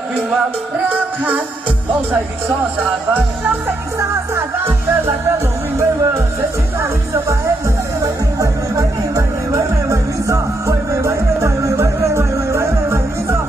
บวิวับเริ่มคัดต้องใส่บิ๊กซ่อสะอาดบ้างต้องใส่บิ๊กซ่อสะอาดบ้างด้านหลังด้านหลงวิ่งไม่เวอร์เซ็ตชิ้นหน้าวิ่งสบายให้มันไม่ไหวไม่ไหวไม่ไหวไม่ไหวไม่ไหวไม่ไหววิ่ไซ่อไม่ไหวไม่ไหวไม่ไหวไม่ไหวไม่ไหวไม่ไหววิ่งซ่อ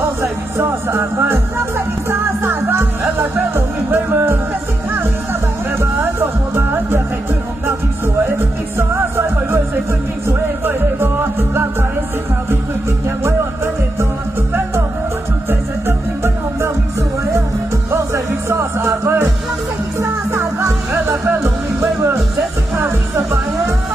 ต้องใส่บิ๊กซ่อสะอาดบ้าง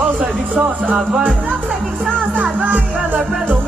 Love saving sauce, I buy. Love saving sauce, I buy. Red like red,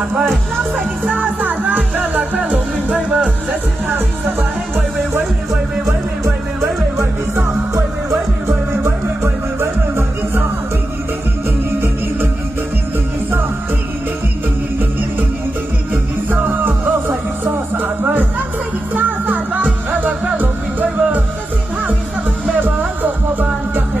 าดไว้ลองใส่บิ๊กซอสาดบ้างแม่รักแม่หลงวิ่งไม่เบอร์เซ็ตสิบห้าวิ่งสบายให้ไวไวไวไวไวไวไวไวไวไวไวไววิ่งสองไวไวไวไวไวไวไวไวไวไวไวไวไววิ่งสองดีดีดีดีดีดีดีดีดีดีดีวิ่งสองดีดีดีดีดีดีดีดีดีดีวิ่งสองต้องใส่วิ่งซอสะอาดไว้ลองใส่บิ๊กซอสาดบ้างแม่รักแม่หลงวิ่งไม่เบอร์จะสิบห้าวิสบายแม่บ้านบอกพ่อบ้านอยากเห็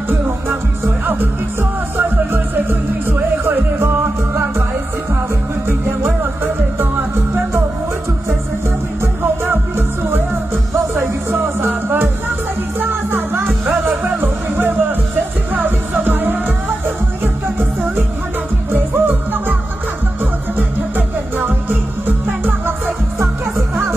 นคือของนางวิ่งสวยเอ้าวิ่งซอซอยคอยรวยใส่ขึ้นวิ่งสวย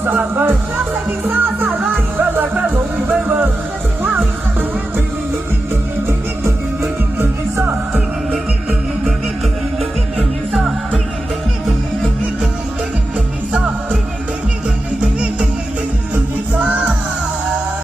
sa abay.